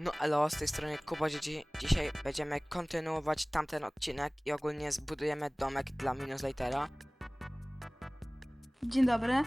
No elo, z tej strony Kuba, Dzi- dzisiaj będziemy kontynuować tamten odcinek i ogólnie zbudujemy domek dla Minuslightera. Dzień dobry.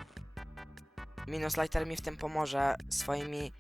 Minuslighter mi w tym pomoże swoimi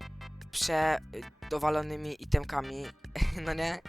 przedowalonymi itemkami, no nie?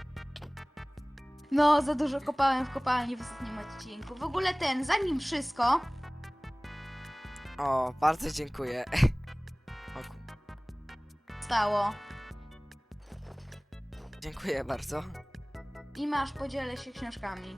No, za dużo kopałem w kopalni w ostatnim odcinku. W ogóle ten, zanim wszystko, O, bardzo dziękuję. Stało. Dziękuję bardzo. I masz, podzielę się książkami.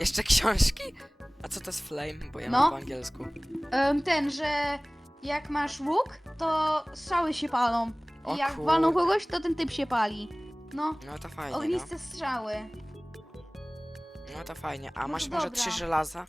Jeszcze książki? A co to jest flame? Bo ja No. mam po angielsku. Em, ten, że jak masz łuk, to strzały się palą. O I jak kur- walną kogoś, to ten typ się pali. No, No to fajnie, no. ogniste strzały. No to fajnie. A No to masz może dobra. trzy żelaza?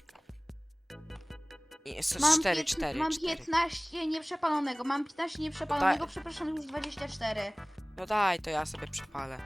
I jest Mam, cztery, pięt- cztery, mam cztery. 15 nieprzepalonego, mam 15 nieprzepalonego, przepraszam, już 24. No daj, to ja sobie przypalę.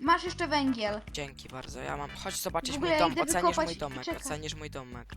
Masz jeszcze węgiel. Dzięki bardzo, ja mam. Chodź zobaczyć W mój dom, idę ocenisz wykopać- mój domek, czekaj. ocenisz mój domek.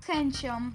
Z chęcią.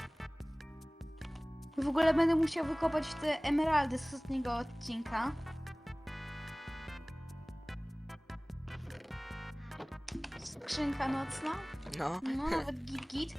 W ogóle będę musiał wykopać te emeraldy z ostatniego odcinka. Skrzynka nocna. No, No, nawet git git.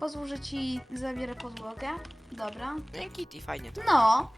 Pozwól, że ci zabierę podłogę. Dobra. dzięki i fajnie to. No.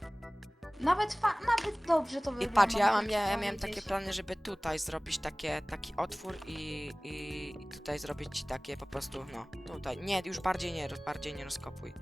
Nawet fa- nawet dobrze to I wygląda. patrz, ja, mam, muszę ja, ja ci miałem takie plany, żeby tutaj zrobić takie, taki otwór i, i, i tutaj zrobić takie po prostu, no, tutaj. Nie, już bardziej nie, roz- bardziej nie rozkopuj.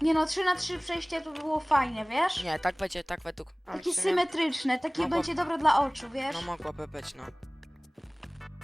Nie no, 3 na 3 przejście to by było fajne, wiesz? Nie, tak będzie, tak według... a, w Takie sumie- symetryczne, takie będzie dobre dla oczu, wiesz? No mogłoby być, no.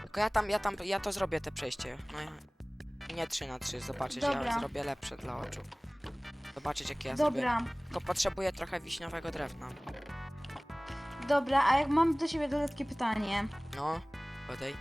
Tylko ja tam, ja tam, ja to zrobię te przejście. No ja... Nie 3 na 3, zobaczysz, ja Dobra. zrobię lepsze dla oczu. Zobaczyć jakie ja zrobię. Dobra, Tylko potrzebuję trochę wiśniowego drewna. dobra, a jak mam do ciebie dodatkie pytanie. No, podej.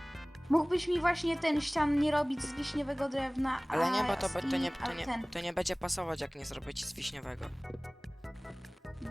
Mógłbyś mi właśnie ten ścian nie robić z wiśniowego drewna, Ale a nie, bo to, z be- to, in- nie, a to, nie, ten. to nie będzie pasować, jak nie zrobić z wiśniowego.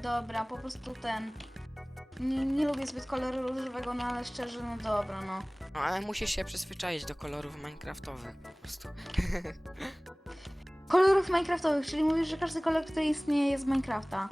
Dobra, po prostu ten. Nie, nie lubię zbyt koloru różowego, no ale szczerze, no dobra, no. No ale musisz się przyzwyczaić do kolorów minecraftowych po prostu. Kolorów minecraftowych, czyli mówisz, że każdy kolor, który istnieje jest z Minecrafta.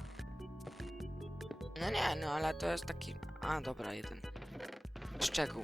No nie, no ale to jest taki... A, dobra, jeden. Szczegół.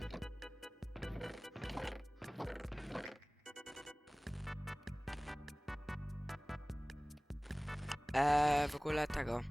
Eee, w ogóle tego.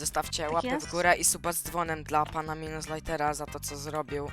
Zostawcie Tak łapę jest? w górę i suba z dzwonem dla pana Minuslightera za to, co zrobił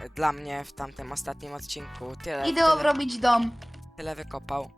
e, dla mnie w tamtym ostatnim odcinku. Tyle, Idę tyle, obrobić dom. tyle wykopał.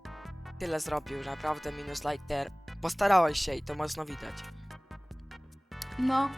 Tyle zrobił, naprawdę Minuslighter. Postarałeś się i to mocno widać. No.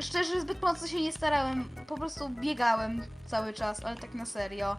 Szczerze, zbyt mocno się nie starałem. Po prostu biegałem cały czas, ale tak na serio.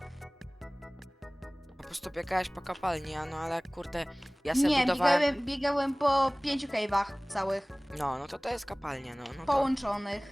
Po prostu biegałeś po kopalni, a no ale kurde, ja sobie nie, budowałem... biegałem, biegałem po pięciu cave'ach całych. No, no to to jest kopalnia, no. no to... połączonych.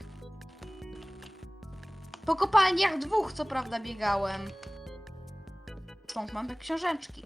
Po kopalniach dwóch, co prawda, biegałem. Stąd mam te książeczki.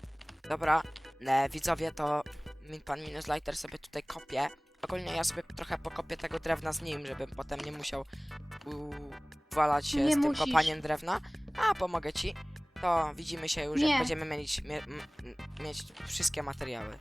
Dobra, e, widzowie, to mi- pan Minuslighter sobie tutaj kopie. Ogólnie ja sobie trochę pokopię tego drewna z nim, żebym potem nie musiał uwalać się Nie z tym musisz. kopaniem drewna. A, pomogę ci. To widzimy się już, Nie. jak będziemy mieć, mie, m, mieć wszystkie materiały.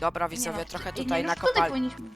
Dobra, widzowie, Nie, trochę tutaj no, nakopali... powinniśmy...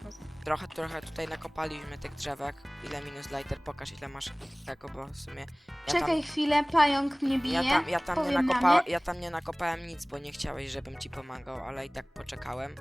Trochę, trochę tutaj nakopaliśmy tych drzewek. Ile Minuslighter? Pokaż ile masz tego, bo w sumie... Ja tam- Czekaj chwilę, pająk mnie bije. Ja tam, ja, tam nie powiem nakopa, mamie. ja tam nie nakopałem nic, bo nie chciałeś, żebym ci pomagał, ale i tak poczekałem.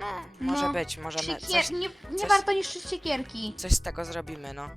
No, No, może być, możemy Siekier... coś, Nie, nie coś- warto niszczyć siekierki. coś z tego zrobimy, no.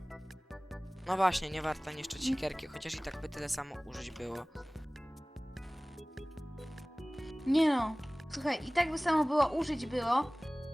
No właśnie, nie warto niszczyć siekierki, chociaż i tak by tyle samo użyć było. Nie no. Słuchaj, i tak by samo było użyć było,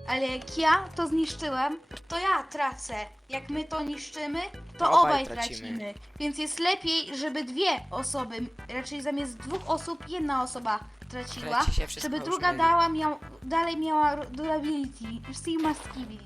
ale jak ja to zniszczyłem, to ja tracę. Jak my to niszczymy, to obaj tracimy. Więc jest lepiej, żeby dwie osoby, raczej zamiast dwóch osób jedna osoba traciła, Traci się wszystko żeby już druga myli. dała miał, dalej miała ro- durability, Sigma Skibidi.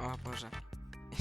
O Boże,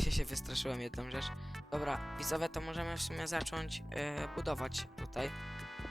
ja się wystraszyłem jedną rzecz. Dobra, widzowie, to możemy w sumie zacząć e, budować tutaj.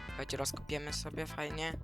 Słuchajcie, rozkopiemy sobie fajnie.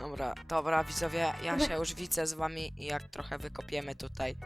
Dobra, dobra, widzowie, ja się już widzę z wami i jak trochę wykopiemy tutaj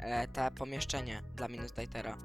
e, te pomieszczenie dla Minuslightera.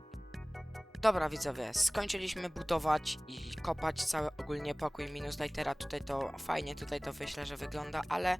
Dobra, widzowie, skończyliśmy budować i kopać całe ogólnie pokój minus lightera. Tutaj to fajnie, tutaj to wyślę, że wygląda, ale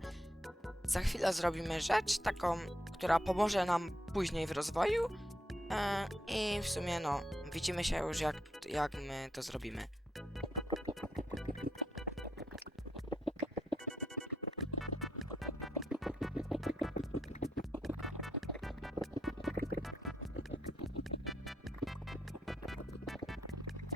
za chwilę zrobimy rzecz taką, która pomoże nam później w rozwoju. E, I w sumie no, widzimy się już jak, jak my to zrobimy.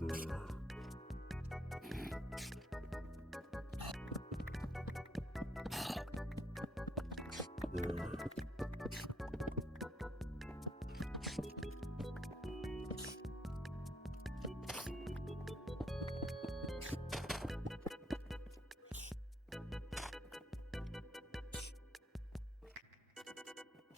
Yeah.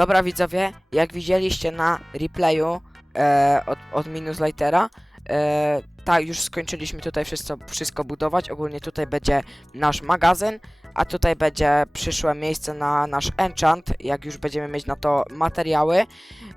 Dobra widzowie, jak widzieliście na replayu e, od, od Minus Lightera, e, tak, już skończyliśmy tutaj wszystko, wszystko budować. Ogólnie tutaj będzie nasz magazyn, a tutaj będzie przyszłe miejsce na nasz enchant, jak już będziemy mieć na to materiały,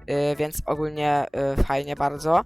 e, więc ogólnie e, fajnie bardzo.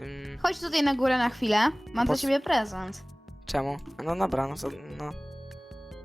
Ym, Chodź tutaj na górę na chwilę. Mam dla ciebie prezent. czemu? No dobra, no, co- no.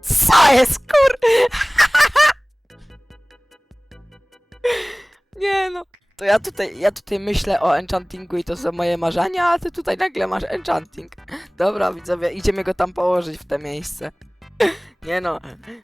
Co jest kur... Nie no. To ja tutaj, ja tutaj myślę o enchantingu i to są moje marzenia, a ty tutaj nagle masz enchanting. Dobra, widzowie, idziemy go tam położyć w te miejsce. Nie no,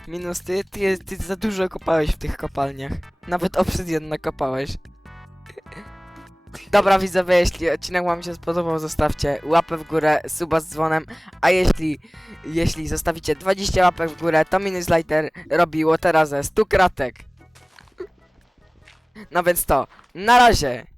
minus ty, ty, ty za dużo kopałeś w tych kopalniach. Nawet obsydian nakopałeś. Dobra widzowie, jeśli odcinek wam się spodobał, zostawcie łapę w górę, suba z dzwonem, a jeśli, jeśli zostawicie 20 łapek w górę, to Minus Lighter robiło teraz ze 100 kratek. No więc to, na razie!